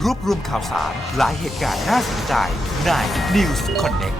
รวบรวมข่าวสาร หลายเหตุการณ์น่าสนใจใน News Connect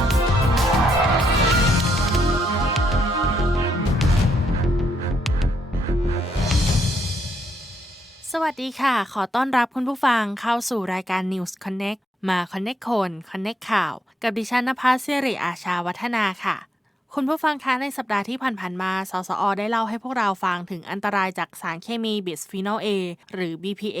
สวัสดีค่ะ ขอต้อนรับคุณผู้ฟังเข้าสู่รายการ News Connect มา Connect คน Connect ข่าว กับดิฉันนภาสิริอาชาวัฒนาค่ะ คุณผู้ฟังคะในสัปดาห์ที่ผ่านๆมา สสอ ได้เล่าให้พวกเราฟังถึงอันตรายจากสารเคมีบิสฟีนอล A หรือ BPA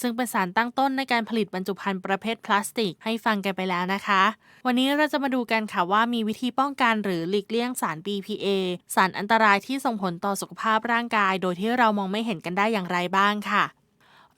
ซึ่งเป็นสารตั้งต้นในการผลิตบรรจุภัณฑ์ประเภทพลาสติก ให้ฟังกันไปแล้วนะคะ วันนี้เราจะมาดูกันค่ะว่ามีวิธีป้องกันหรือหลีกเลี่ยงสาร BPA สารอันตรายที่ส่งผลต่อสุขภาพร่างกาย โดยที่เรามองไม่เห็นกันได้อย่างไรบ้างค่ะ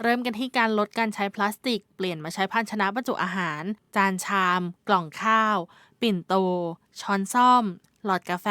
เริ่มกันที่การลดการใช้พลาสติก เปลี่ยนมาใช้ภาชนะบรรจุอาหาร จานชาม กล่องข้าว ปิ่นโต ช้อนซ่อม หลอดกาแฟ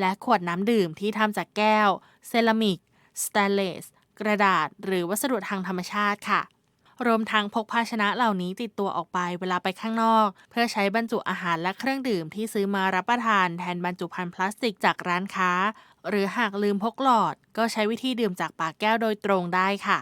และขวดน้ำดื่มที่ทำจากแก้ว เซรามิก สแตนเลส กระดาษ หรือวัสดุทางธรรมชาติค่ะ รวมทั้งพกภาชนะเหล่านี้ติดตัวออกไปเวลาไปข้างนอก เพื่อใช้บรรจุอาหารและเครื่องดื่มที่ซื้อมารับประทานแทนบรรจุภัณฑ์พลาสติกจากร้านค้า หรือหากลืมพกหลอด ก็ใช้วิธีดื่มจากปากแก้วโดยตรงได้ค่ะ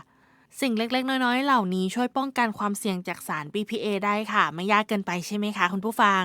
สิ่งเล็ก ๆ น้อย ๆ เหล่านี้ช่วยป้องกันความเสี่ยงจากสาร BPA ได้ค่ะ ไม่ยากเกินไปใช่ไหมคะ คุณผู้ฟัง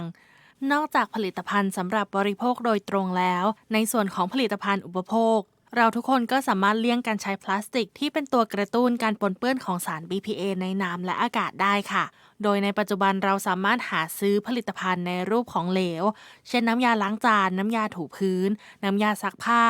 นอกจากผลิตภัณฑ์สำหรับบริโภคโดยตรงแล้ว ในส่วนของผลิตภัณฑ์อุปโภค เราทุกคนก็สามารถเลี่ยงการใช้พลาสติก ที่เป็นตัวกระตุ้นการปนเปื้อนของสาร BPA ในน้ำและอากาศได้ค่ะ โดยในปัจจุบันเราสามารถหาซื้อผลิตภัณฑ์ในรูปของเหลว เช่นน้ำยาล้างจาน น้ำยาถูพื้น น้ำยาซักผ้า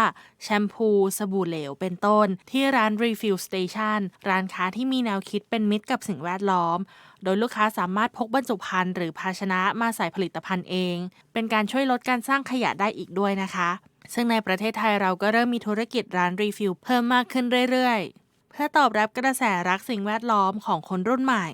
แชมพู สบู่เหลว เป็นต้น ที่ร้าน Refill Station ร้านค้าที่มีแนวคิดเป็นมิตรกับสิ่งแวดล้อม โดยลูกค้าสามารถพกบรรจุภัณฑ์หรือภาชนะมาใส่ผลิตภัณฑ์เอง เป็นการช่วยลดการสร้างขยะได้อีกด้วยนะคะ ซึ่งในประเทศไทยเราก็เริ่มมีธุรกิจร้านรีฟิลเพิ่มมากขึ้นเรื่อยๆ เพื่อตอบรับกระแสรักสิ่งแวดล้อมของคนรุ่นใหม่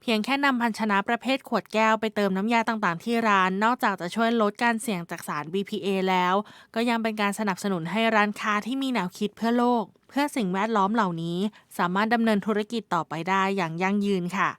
เพียงแค่นำภาชนะประเภทขวดแก้วไปเติมน้ำยาต่างๆ ที่ร้าน นอกจากจะช่วยลดการเสี่ยงจากสาร BPA แล้ว ก็ยังเป็นการสนับสนุนให้ร้านค้าที่มีแนวคิดเพื่อโลก เพื่อสิ่งแวดล้อมเหล่านี้ สามารถดำเนินธุรกิจต่อไปได้อย่างยั่งยืนค่ะ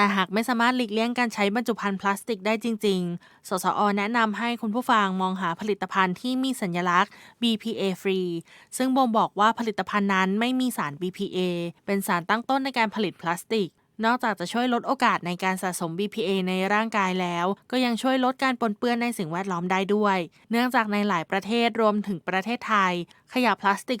แต่หากไม่สามารถหลีกเลี่ยงการใช้บรรจุภัณฑ์พลาสติกได้จริง ๆ สสอ แนะนำให้คุณผู้ฟังมองหาผลิตภัณฑ์ที่มีสัญลักษณ์ BPA free ซึ่งบ่งบอกว่าผลิตภัณฑ์นั้นไม่มีสาร BPA เป็นสารตั้งต้นในการผลิตพลาสติก นอกจากจะช่วยลดโอกาสในการสะสม BPA ในร่างกายแล้ว ก็ยังช่วยลดการปนเปื้อนในสิ่งแวดล้อมได้ด้วย เนื่องจากในหลายประเทศรวมถึงประเทศไทย ขยะพลาสติก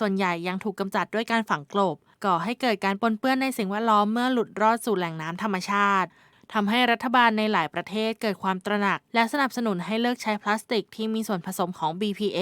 ส่วนใหญ่ยังถูกกำจัดด้วยการฝังกลบ ก่อให้เกิดการปนเปื้อนในสิ่งแวดล้อมเมื่อหลุดรอดสู่แหล่งน้ำธรรมชาติทำให้รัฐบาลในหลายประเทศเกิดความตระหนัก และสนับสนุนให้เลิกใช้พลาสติกที่มีส่วนผสมของ BPA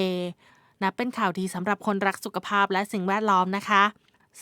นับเป็นข่าวดีสำหรับคนรักสุขภาพและสิ่งแวดล้อมนะคะ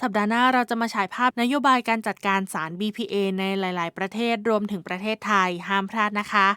สัปดาห์หน้าเราจะมาฉายภาพนโยบายการจัดการสาร BPA ในหลาย ๆ ประเทศรวมถึงประเทศไทยห้ามพลาดนะคะ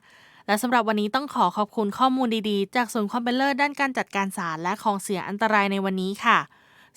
และสำหรับวันนี้ต้องขอขอบคุณข้อมูลดี ๆ จากศูนย์ความเป็นเลิศด้านการจัดการสารและของเสียอันตรายในวันนี้ค่ะ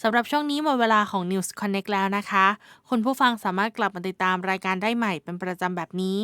สำหรับช่วงนี้หมดเวลาของ News Connect แล้วนะคะ คุณผู้ฟังสามารถกลับมาติดตามรายการได้ใหม่เป็นประจำแบบนี้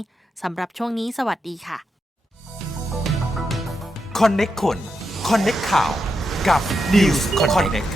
สำหรับช่วงนี้สวัสดีค่ะ Connect คน Connect ข่าวกับ News Connect